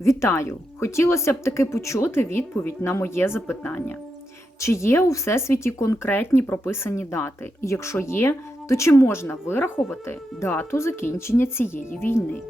Вітаю! Хотілося б таки почути відповідь на моє запитання. Чи є у всесвіті конкретні прописані дати? Якщо є, то чи можна вирахувати дату закінчення цієї війни?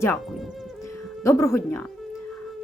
Дякую. Доброго дня!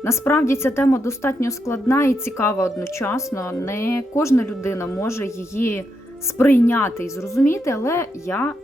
Насправді ця тема достатньо складна і цікава одночасно. Не кожна людина може її сприйняти і зрозуміти, але я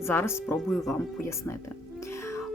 зараз спробую вам пояснити.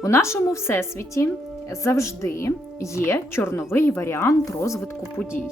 У нашому всесвіті завжди є чорновий варіант розвитку подій.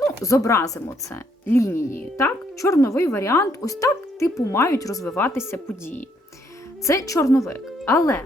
Ну, зобразимо це лінії. Так? Чорновий варіант, ось так, типу, мають розвиватися події. Це чорновик. Але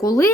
коли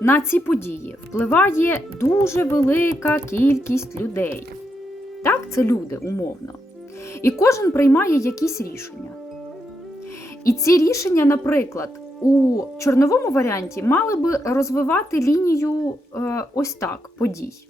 на ці події впливає дуже велика кількість людей, так, це люди умовно, і кожен приймає якісь рішення. І ці рішення, наприклад, у чорновому варіанті мали би розвивати лінію е, ось так подій.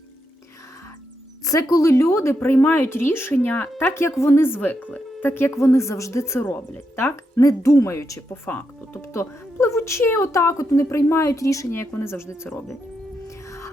Це коли люди приймають рішення так, як вони звикли, так як вони завжди це роблять, так? не думаючи по факту. Тобто, пливучи отак, от вони приймають рішення, як вони завжди це роблять.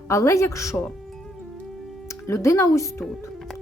Але якщо людина ось тут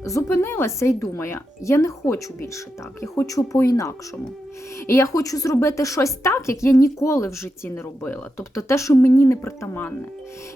зупинилася і думає, я не хочу більше так, я хочу по-інакшому. І я хочу зробити щось так, як я ніколи в житті не робила. Тобто те, що мені не притаманне.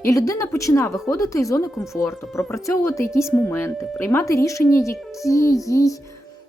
І людина починає виходити із зони комфорту, пропрацьовувати якісь моменти, приймати рішення, які їй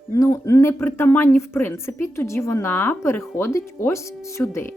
ну, не притаманні в принципі, тоді вона переходить ось сюди.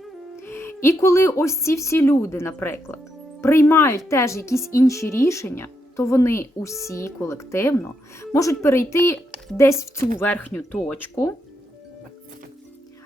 І коли ось ці всі люди, наприклад, приймають теж якісь інші рішення, то вони усі колективно можуть перейти десь в цю верхню точку,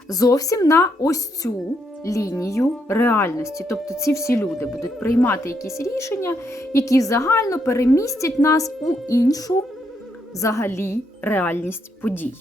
зовсім на ось цю лінію реальності. Тобто ці всі люди будуть приймати якісь рішення, які загально перемістять нас у іншу взагалі реальність подій.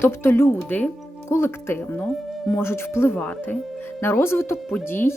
Тобто люди колективно можуть впливати на розвиток подій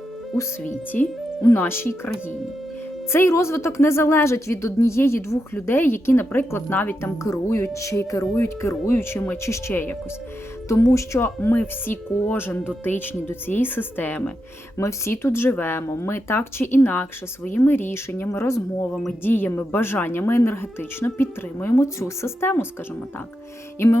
у світі, у нашій країні. Цей розвиток не залежить від однієї двох людей, які, наприклад, навіть там керують чи керують керуючими, чи ще якось. Тому що ми всі, кожен дотичні до цієї системи, ми всі тут живемо, ми так чи інакше своїми рішеннями, розмовами, діями, бажаннями енергетично підтримуємо цю систему, скажімо так, і ми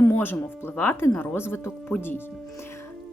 можемо впливати на розвиток подій.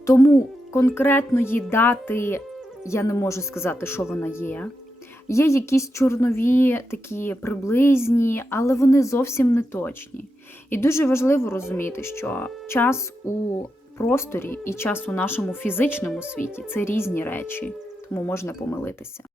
Тому конкретної дати я не можу сказати, що вона є. Є якісь чорнові, такі приблизні, але вони зовсім не точні. І дуже важливо розуміти, що час у просторі і час у нашому фізичному світі це різні речі, тому можна помилитися.